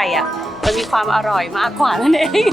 ข่อะมันมีความอร่อยมากกว่านั่นเอง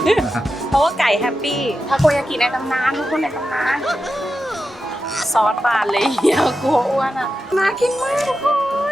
เพราะว่าไก่แฮปปี้ทาโกยากิในตำนานทุกคนในตำนานซอสบานเลยเฮียกลัวอ้วนอะน่ากินมากทุกค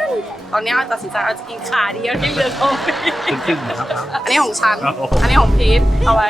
น ตอนนี้เราตัดสินใจเราจะกินขาเดียวที่เหลือของพีทจึ้งๆนะครับ อันนี้ของฉันโอ้โหอันนี้ของพีทเอาไว้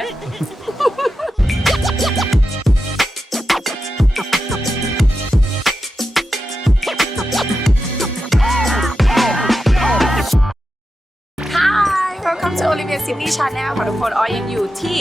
to Olivia Sydney Channel ค่ะทุกคนออยยังอยู่ที่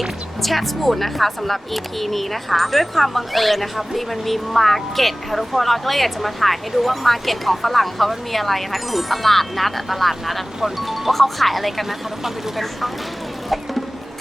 c h a t w o o d นะคะสำหรับ EP นี้นะคะ ด้วยความบังเอิญนะคะพอดีมันมีมาร์เก็ตค่ะทุกคนออยก็เลยอยากจะมาถ่ายให้ดูว่ามาร์เก็ตของฝรั่งเขามันมีอะไรนะคะถึงตลาดนัดตลาดนัดทุกคนว่าเขาขายอะไรกันนะคะทุกคนไปดูกันค่ะ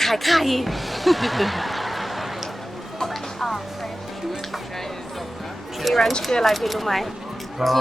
ขายไข่ฟรีรันช์คืออะไรพี่รู้ไหมก็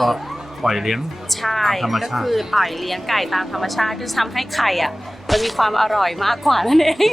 ปล่อยเลี้ยง ใช่ ตามธรรมก็ชาติ คือปล่อยเลี้ยงไก่ตามธรรมชาติคือทำให้ไข่อะมันมีความอร่อยมากกว่านั่นเอง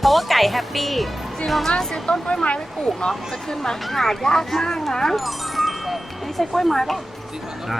เพราะว่าไก่แฮปปี้จริงๆเราน่าซื้อต้นกล้วยไม้ไปปลูกเนาะจะขึ้นมาหายากมากนะอันนี่ใช่กล้วยไม้ป่ะได้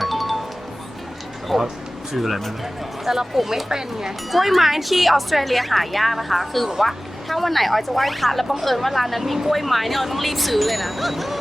แต่ว่าชื่ออะไรไม่รู้แต่เราปลูกไม่เป็นไงกล้วยไม้ที่ออสเตรเลียหายากนะคะ คือแบบว่าถ้าวันไหนออยจะไหว้พระแล้วบังเอิญว่าร้านนั้นมีกล้วยไม้เนี่ยเราต้องรีบซื้อเลยนะ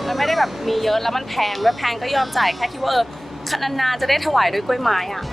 มันไม่ได้แบบมีเยอะแล้วมันแพงด้วยแพงก็ยอมจ่ายแค่คิดว่าเออ นานๆจะได้ถวายด้วยกล้วยไม้อะ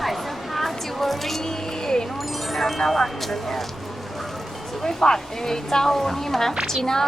ขายเสื้อผ้าจิวเวลรี่นู่นนี่นั่นน่ารักอยู่นะเนี่ยซื้อไปฝากเอ้เจ้านี่มะจีน่า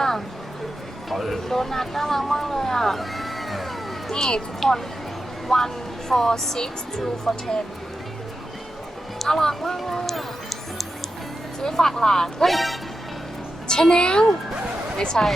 โดนัทน่ารักมากเลยอะ นี่ทุกคน one for six two for ten น่ารักมากเลยอะซื้อไปฝากหลาน เฮ้ยชาแนลไม่ใช่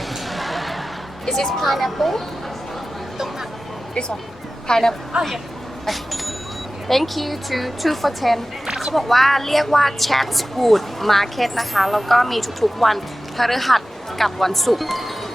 is this pineapple ตรงนั้น this one pineapple oh yeah thank you to two for ten เขาบอกว่าเรียกว่า Chatswood Market นะคะ แล้วก็มีทุกๆวันพฤหัสกับวันศุกร์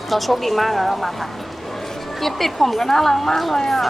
เราโชคดีมากแล้วเรามาค่ะกิฟติดผมก็น่ารักมากเลยอะ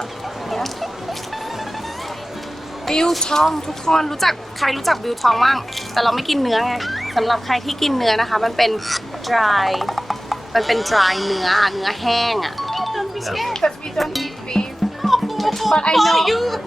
บิวทองทุกคนรู้จักใครรู้จักบิวทองบ้างแต่เราไม่กินเนื้อไงสำหรับใครที่กินเนื้อนะคะ มันเป็น dry มันเป็น dry เนื้ออะเนื้อแห้งอะ Don't be scared because we don't eat beef but I know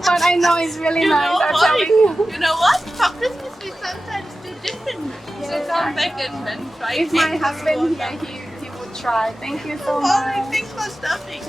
but I know it's really You nice know I'm what? telling you You know what? For Christmas we sometimes do different. So come back and, and try if my cake husband or here he he would try thank you so Oh, much thanks for stopping.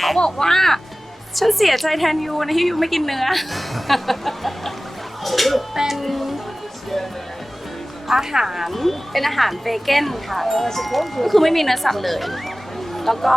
เขาบอกว่าฉันเสียใจแทนยูนะที่ยูไม่กินเนื้อ เป็นอาหารเป็นอาหารเวแกนค่ะก็คือไม่มีเนื้อสัตว์เลย แล้วก็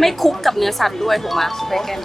ไม่คลุกกับเนื้อสัตว์ด้วยถูกไหมเวแกน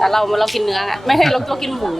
แต่เราเรากินเนื้อไงไม่ให้เราเรากินหมู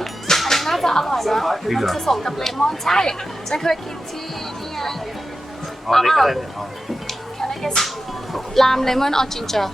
อันนี้น่าจะอร่อยนะมันผสมกับเลมอนใช่ฉันเคยกินที่นี่ไงเอาเล็กก็ได้เนี่ยเอา Can I get lime lemon or ginger?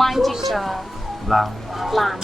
Mine ginger. ลาง Lime.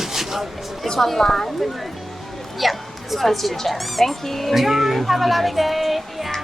This one lime. Yeah. This one ginger. Thank you. Thank you. Have a lovely day. Yeah.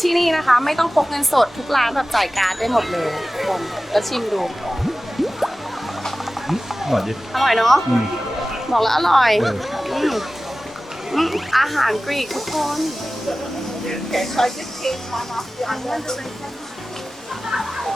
ที่นี่นะคะ ไม่ต้องพกเงินสดทุกร้านแบบจ่ายการ์ดได้หมดเลยทุกคนแล้วชิมดู อืมอร่อยดิอร่อยเนาะอืมบอกแล้วอร่อยเอออืมอืมอาหารกรีกทุกคน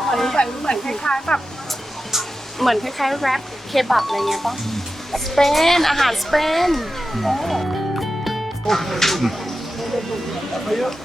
เหมือนเหมือนเหมือนคล้ายๆแบบเหมือนคล้ายๆแรปเคบับอะไรเงี้ยป่ะสเปนอาหารสเปน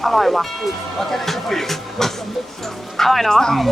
อร่อยว่ะอร่อยเนาะอืม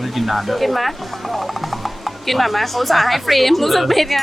ไม่กินนานด้วยกินไหม กินหน่อยไหมเขาอุตสั่งให้ฟรีรู้สึกผิดไง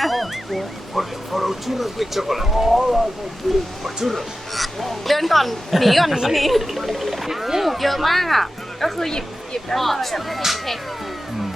เดินก่อน หนีก่อนหนีหนีเยอะมากอ่ะ ก็คือหยิบหยิบได้เลยอะ cake. อืม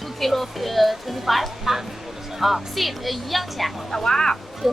Two kilo uh, twenty five. 啊，是呃一样钱。 แต่ว่า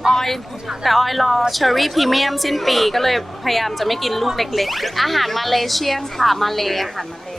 ออยแต่ออยรอเชอร์รี่พรีเมียมสิ้นปีก็เลยพยายามจะไม่กินลูกเล็กๆ อาหารมาเลเซียนค่ะ มาเลอาหารมาเล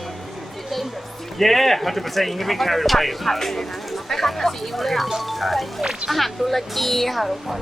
Yeah, hundred percent. You can be carried ผัด away. ผัดเลยนะคล้ายๆผัดซีอิ๊วเลยอะ อาหารตุรกีค่ะทุกคน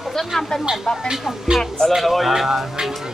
เขาจะทำเป็นเหมือนแบบเป็นแผ่นๆ Hello, how อ่า are you? ใช่ใช่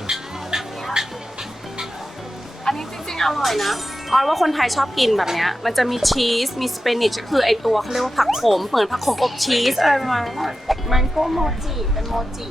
อันนี้จริงๆ อร่อยนะออยว่าคนไทยชอบกินแบบเนี้ย มันจะมีชีส มีสเปนิชก็คือไอตัวเขาเรียกว่าผักขม เหมือนผักขมอบชีสอะไรประมาณนั้นอะมันก็โมจิเป็นโมจิ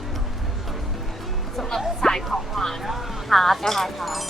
สำหรับสายของหวานทาร์ตนะคะทาร์ต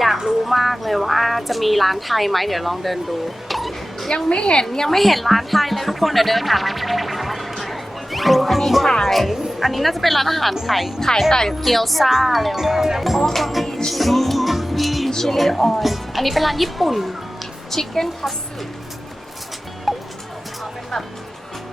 อยากรู้มากเลยว่าจะมีร้านไทยไหมเดี๋ยวลองเดินดู ยังไม่เห็นยังไม่เห็นร้านไทยเลยทุกคนเดี๋ยวเดินหาร้านไทยนะคะอันนี้ขาย อันนี้น่าจะเป็นร้านอาหารขายขายแต่เกี๊ยวซ่าเลยค่ะเพราะว่าเขามีชิลลี่ชิลลี่ออยล์อันนี้เป็นร้านญี่ปุ่นชิคเก้นคัตสึเป็นแบบ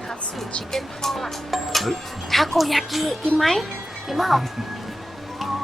คัตสึชิคเก้นทอดเฮ้ยทาโกยากิกินไหมกินเปล่า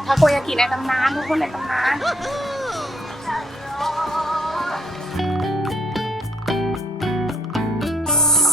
ทาโกยากิในตำนานทุกคนในตำนาน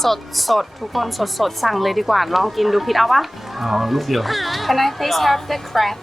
สดสดทุกคนสดสดสั่งเลยดีกว่า ลองกินดูพิดเอาปะอ๋อลูกเดียว Can I please have the crab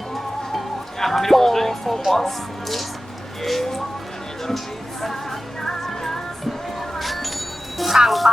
four four balls please สั่งไป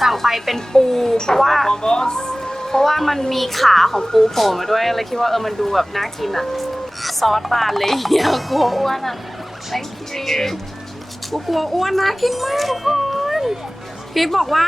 สั่งไปเป็นปู เพราะว่า เพราะว่ามันมีขาของปูโผล่มาด้วยเลยคิดว่าเออมันดูแบบน่ากินอะ ซอสบานเลยเฮียกลัวอ้วนอะ thank you กูกลัวอ้วนนะกินมากทุกคนพี่บอกว่า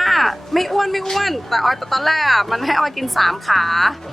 ไม่อ้วนไม่อ้วน แต่ออยตอนแรกอะมันให้ออยกินสามขา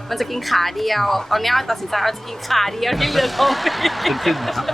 มันจะกินขาเดียว ตอนนี้ออยตัดสินใจออยจะกินขาเดียวที่เหลือตรงนี้ขึ้นๆนะครับ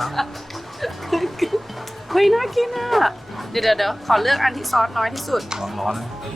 เฮ้ยน่ากินอะเดี๋ยวเดี๋ยวเดี๋ยวขอเลือกอันที่ซอสน้อยที่สุดร้อนๆนะอื้อ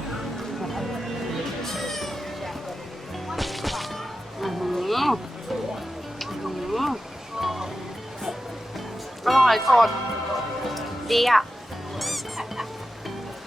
อร่อยสด ดีอะ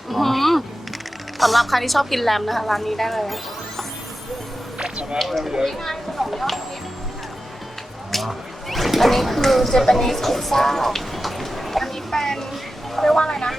อื้อหือสำหรับใครที่ชอบกินแรมนะคะ ร้านนี้ได้เลยอ๋ออันนี้คือเจแปนิสพิซซ่า อันนี้เป็นเขาเรียกว่าอะไรนะ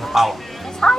น้ำเปล่าไม่ใช่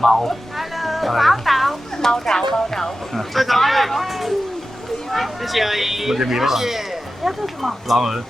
เมาอะไรเบาเดาเบาเดาเบาเดามันจะมีไหมล่ะลองเลย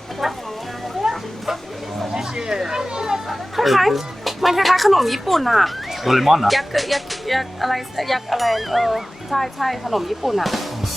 คล้ายๆมันคล้ายๆขนมญี่ปุ่นอะ โดเรมอนเหรอยักษ์ยักษ์ยักษ์อะไรยักษ์อะไรเออใช่ใช่ขนมญี่ปุ่นอะ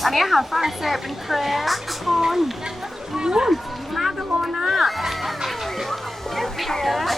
อันนี้อาหารฝรั่งเศสเป็นเครปทุกคนอู้น่าโดนอะเครป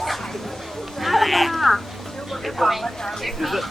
น่าโดนอะ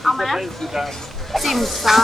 เอาไหมจิ่มซำ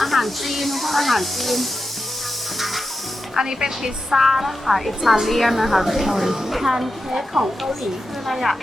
อาหารจีนทุกคนอาหารจีน อันนี้เป็นพิซซ่านะคะอิตาเลียนนะคะทุกคนแพนเค้กของเกาหลีคืออะไรอะ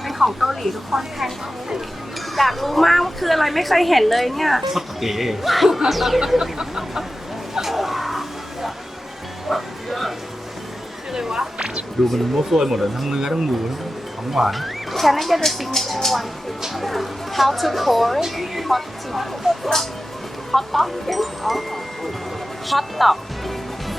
เป็นของเกาหลีทุกคนแพนเค้กอยากรู้มากว่าคืออะไรไม่เคยเห็นเลยเนี่ย โคตรเก๋คืออะไรวะ ดูมันมั่วซั่วไปหมดเลยทั้งเนื้อทั้งหมูทั้งของหวาน Can I get a signature one please How to pour hot tea hot dog อ๋อ hot dog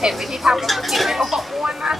เห็นวิธีทำก็คือกินไม่โอ้โหอ้วนมาก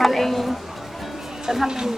มันเองฉันทำเป็น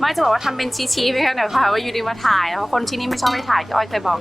ไม่จะบอกว่าทำเป็นชี้ๆไปแค่ไหนค่ะว่าอยู่ดีมาถ่ายเพราะคนที่นี่ไม่ชอบให้ถ่ายที่อ้อยเคยบอก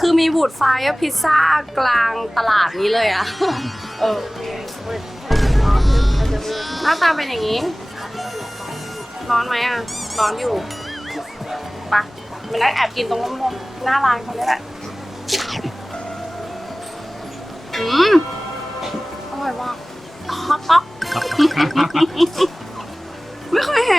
คือมีบูดไฟร์พิซซ่ากลางตลาดนี้เลยอะเออหน้าตาเป็นอย่างนี้ ร้อนไหมอะ ร้อนอยู่ไปะมันนั่งแอบกินตรงร่มหน้าร้านเขาเนี่ยแหละ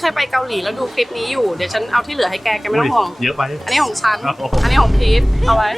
เคยไปเกาหลีแล้วดูคลิปนี้อยู่ เดี๋ยวฉันเอาที่เหลือให้แกแกไม่ต้องห่วง เยอะไป อันนี้ของฉันครับผมอันนี้ของพีทเอาไว้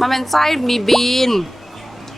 มันเป็นไส้มีบีน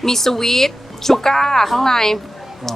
มีสวีทชูการ์ข้างใน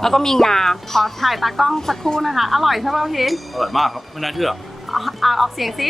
แล้วก็มีงา ขอถ่ายตากล้องสักครู่นะคะ อร่อยใช่ป่ะพีทอร่อยมากครับ ไม่น่าเชื่อเอาเอาออกเสียงสิ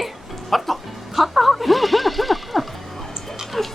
ฮอตดอกฮอตดอก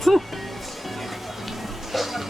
คือคัก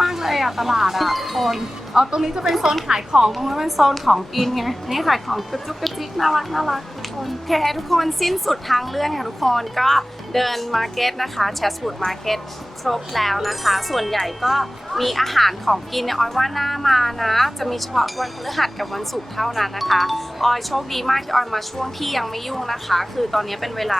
มากเลยอะตลาดอะคนเอาตรงนี้จะเป็นโซนขายของตรงนี้นเป็นโซนของกินไงนี่ขายของกระจุกกระจิกน่ารักน่ารักทุกคนโอเคทุกคนสิ้นสุดทางเลื่อนค่ะทุกคนก็เดินมาร์เก็ตนะคะแชส o ูดมาร์เก็ตครบแล้วนะคะ ส่วนใหญ่ก็มีอาหารของกินเนี่ยออยว่าหน้ามานะ จะมีเฉพาะวันพฤหัสกับวันศุกร์เท่านั้นนะคะออยโชคดีมากที่ออยมาช่วงที่ยังไม่ยุ่งนะคะ คือตอนนี้เป็นเวลา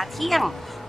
เที่ยง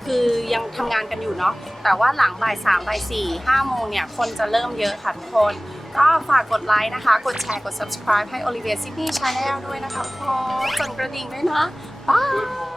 คือยังทำงานกันอยู่เนาะแต่ว่าหลังบ่ายสามบ่ายสี่ห้าโมงเนี่ยคนจะเริ่มเยอะค่ะทุกคน ก็ฝากกดไลค์นะคะ กดแชร์กด subscribe ให้ Olivia Sydney Channel ด้วยนะคะทุกคนส่งกระดิ่งด้วยนะบาย